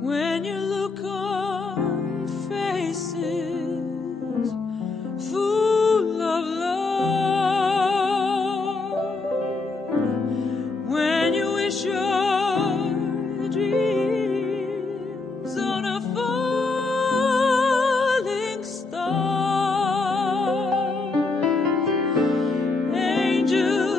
when you look on faces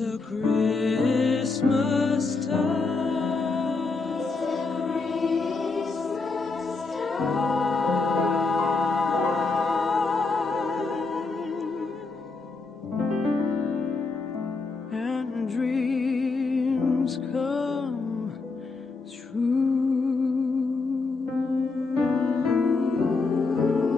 It's a Christmas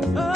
Rock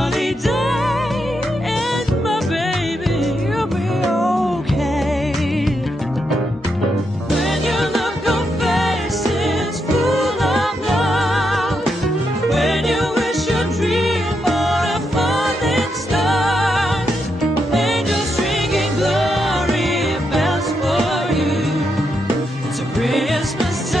Christmas time